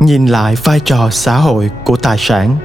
nhìn lại vai trò xã hội của tài sản.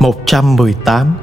118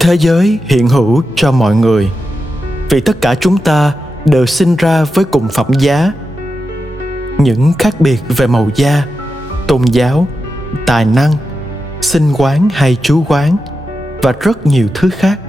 Thế giới hiện hữu cho mọi người, vì tất cả chúng ta đều sinh ra với cùng phẩm giá. Những khác biệt về màu da, tôn giáo, tài năng, sinh quán hay chú quán và rất nhiều thứ khác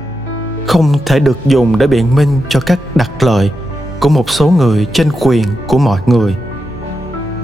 không thể được dùng để biện minh cho các đặc lợi của một số người trên quyền của mọi người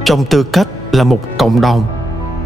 trong tư cách là một cộng đồng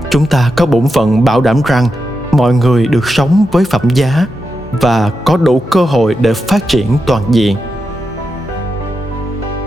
chúng ta có bổn phận bảo đảm rằng mọi người được sống với phẩm giá và có đủ cơ hội để phát triển toàn diện.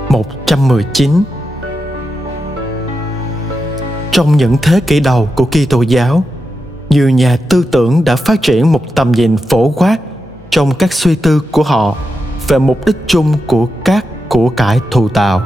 119 Trong những thế kỷ đầu của Kitô giáo, nhiều nhà tư tưởng đã phát triển một tầm nhìn phổ quát trong các suy tư của họ về mục đích chung của các của cải thù tạo.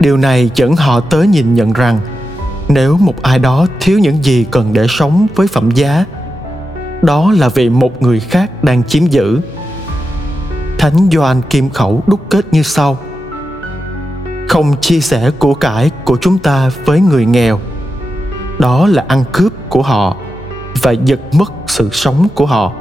Điều này dẫn họ tới nhìn nhận rằng, nếu một ai đó thiếu những gì cần để sống với phẩm giá, đó là vì một người khác đang chiếm giữ. Thánh doan kim khẩu đúc kết như sau. Không chia sẻ của cải của chúng ta với người nghèo. Đó là ăn cướp của họ và giật mất sự sống của họ.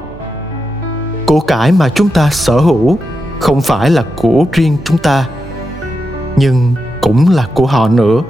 Của cải mà chúng ta sở hữu không phải là của riêng chúng ta nhưng cũng là của họ nữa.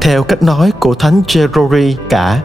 Theo cách nói của thánh Jerori cả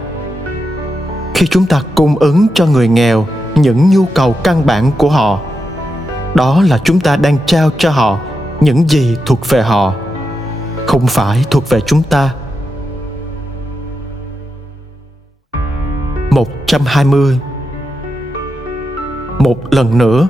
khi chúng ta cung ứng cho người nghèo những nhu cầu căn bản của họ đó là chúng ta đang trao cho họ những gì thuộc về họ không phải thuộc về chúng ta. 120 Một lần nữa,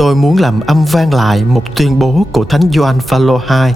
tôi muốn làm âm vang lại một tuyên bố của Thánh Gioan Phaolô II.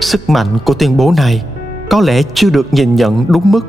Sức mạnh của tuyên bố này có lẽ chưa được nhìn nhận đúng mức.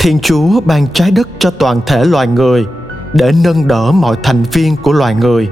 Thiên chúa ban trái đất cho toàn thể loài người để nâng đỡ mọi thành viên của loài người,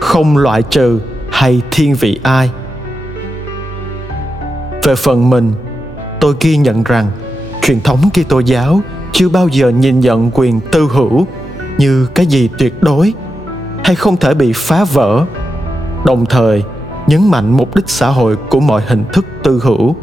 không loại trừ hay thiên vị ai. Về phần mình, tôi ghi nhận rằng truyền thống Kitô giáo chưa bao giờ nhìn nhận quyền tư hữu như cái gì tuyệt đối hay không thể bị phá vỡ. Đồng thời, nhấn mạnh mục đích xã hội của mọi hình thức tư hữu.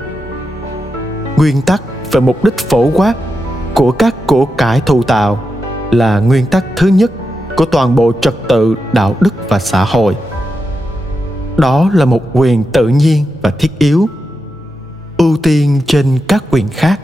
Nguyên tắc về mục đích phổ quát của các của cải thù tạo là nguyên tắc thứ nhất của toàn bộ trật tự, đạo đức và xã hội. Đó là một quyền tự nhiên và thiết yếu, ưu tiên trên các quyền khác.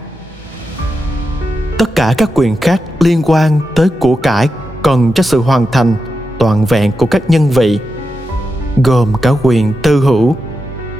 Tất cả các quyền khác liên quan tới của cải cần cho sự hoàn thành toàn vẹn của các nhân vị, gồm cả quyền tư hữu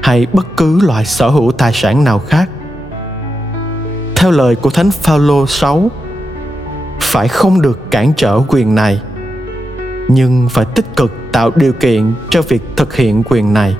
hay bất cứ loại sở hữu tài sản nào khác. Theo lời của Thánh Phaolô 6 phải không được cản trở quyền này, nhưng phải tích cực tạo điều kiện cho việc thực hiện quyền này.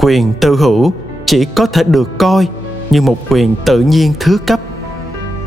Quyền tư hữu chỉ có thể được coi như một quyền tự nhiên thứ cấp,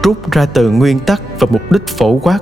rút ra từ nguyên tắc và mục đích phổ quát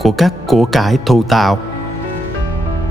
của các của cải thù tạo.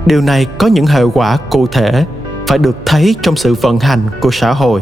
Điều này có những hệ quả cụ thể phải được thấy trong sự vận hành của xã hội.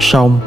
Song,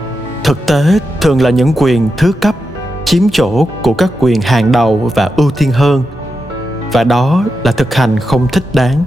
thực tế thường là những quyền thứ cấp chiếm chỗ của các quyền hàng đầu và ưu tiên hơn, và đó là thực hành không thích đáng.